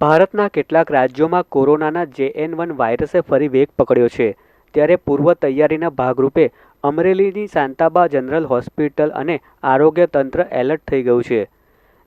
ભારતના કેટલાક રાજ્યોમાં કોરોનાના જેએન વન વાયરસે ફરી વેગ પકડ્યો છે. ત્યારે પૂર્વ તૈયારીના ભાગરૂપે અમરેલીની શાંતાબા જનરલ હોસ્પિટલ અને આરોગ્ય તંત્ર એલર્ટ થઈ ગયું છે,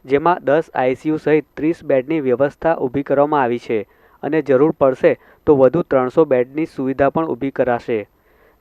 જેમાં દસ આઈસીયુ સહિત ત્રીસ બેડની વ્યવસ્થા ઊભી કરવામાં આવી છે અને જરૂર પડશે તો વધુ ત્રણસો બેડની સુવિધા પણ ઊભી કરાશે.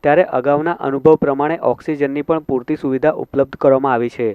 ત્યારે અગાઉના અનુભવ પ્રમાણે ઓક્સિજનની પણ પૂરતી સુવિધા ઉપલબ્ધ કરવામાં આવી છે.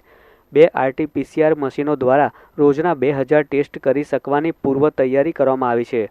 બે આરટીપીસીઆર મશીનો દ્વારા રોજના બે હજાર ટેસ્ટ કરી શકવાની પૂર્વ તૈયારી કરવામાં આવી છે.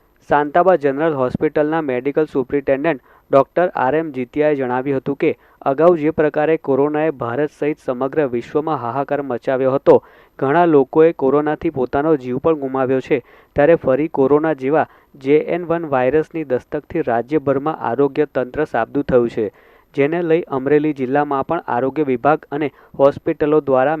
શાંતાબા જનરલ હોસ્પિટલના medical superintendent doctor R M જીતિયાએ જણાવ્યું હતું કે, અગાઉ જે પ્રકારે કોરોનાએ ભારત સહિત સમગ્ર વિશ્વમાં હાહાકાર મચાવ્યો હતો, ઘણા લોકોએ કોરોનાથી પોતાનો જીવ પણ ગુમાવ્યો છે, ત્યારે ફરી કોરોના જેવા જે એન વન વાયરસની દસ્તકથી રાજ્યભરમાં આરોગ્ય તંત્ર સાબદું થયું છે. જેને લઈ અમરેલી જિલ્લામાં પણ આરોગ્ય વિભાગ અને હોસ્પિટલો દ્વારા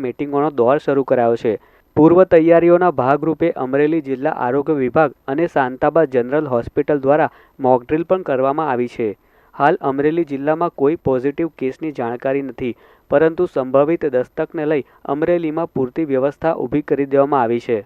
મિટિંગોનો દોર શરૂ કરાયો છે. પૂર્વ તૈયારીઓના ભાગરૂપે અમરેલી જિલ્લા આરોગ્ય વિભાગ અને શાંતાબા જનરલ હોસ્પિટલ દ્વારા મોકડ્રીલ પણ કરવામાં આવી છે. હાલ અમરેલી જિલ્લામાં કોઈ પોઝિટિવ કેસની જાણકારી નથી, પરંતુ સંભવિત દસ્તકને લઈ અમરેલીમાં પૂરતી વ્યવસ્થા ઊભી કરી દેવામાં આવી છે.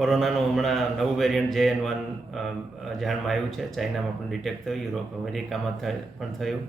કોરોનાનું હમણાં નવું વેરિયન્ટ જે એન વન જાણમાં આવ્યું છે. ચાઇનામાં પણ ડિટેક્ટ થયું, યુરોપ, અમેરિકામાં પણ થયું.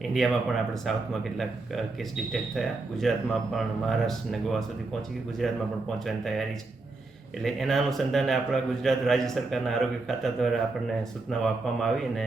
ઇન્ડિયામાં પણ આપણે સાઉથમાં કેટલાક કેસ ડિટેક્ટ થયા. ગુજરાતમાં પણ, મહારાષ્ટ્ર અને ગોવા સુધી પહોંચી ગયું. ગુજરાતમાં પણ પહોંચવાની તૈયારી છે. એટલે એના અનુસંધાને આપણા ગુજરાત રાજ્ય સરકારના આરોગ્ય ખાતા દ્વારા આપણને સૂચનાઓ આપવામાં આવી અને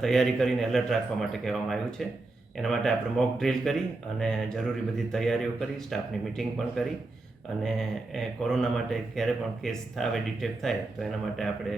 તૈયારી કરીને એલર્ટ રાખવા માટે કહેવામાં આવ્યું છે. એના માટે આપણે મોક ડ્રીલ કરી અને જરૂરી બધી તૈયારીઓ કરી, સ્ટાફની મિટિંગ પણ કરી. અને, એ કોરોના માટે ક્યારે પણ કેસ થાય ડિટેક્ટ થાય, તો એના માટે આપણે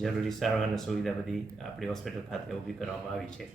જરૂરી સારવાર અને સુવિધા બધી આપણી હોસ્પિટલ ખાતે ઊભી કરવામાં આવી છે.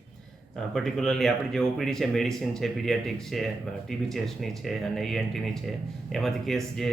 પર્ટિક્યુલરલી આપણી જે ઓપીડી છે મેડિસિન છે પીડિયાટિક છે ટીબી ચેસ્ટની છે અને ઈએનટીની છે, એમાંથી કેસ જે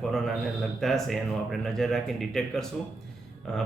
કોરોનાને લગતા હશે, એનું આપણે નજર રાખીને ડિટેક્ટ કરશું.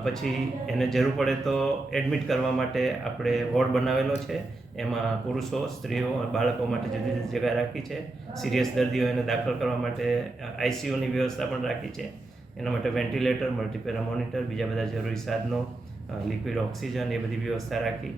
પછી એને જરૂર પડે તો એડમિટ કરવા માટે આપણે વોર્ડ બનાવેલો છે. એમાં પુરુષો, સ્ત્રીઓ બાળકો માટે જુદી જુદી જગ્યા રાખી છે, સિરિયસ દર્દીઓ એને દાખલ કરવા માટે આઈસીયુની વ્યવસ્થા પણ રાખી છે. એના માટે વેન્ટિલેટર, મલ્ટીપેરા મોનિટર, બીજા બધા જરૂરી સાધનો લિક્વિડ ઓક્સિજન એ બધી વ્યવસ્થા રાખી.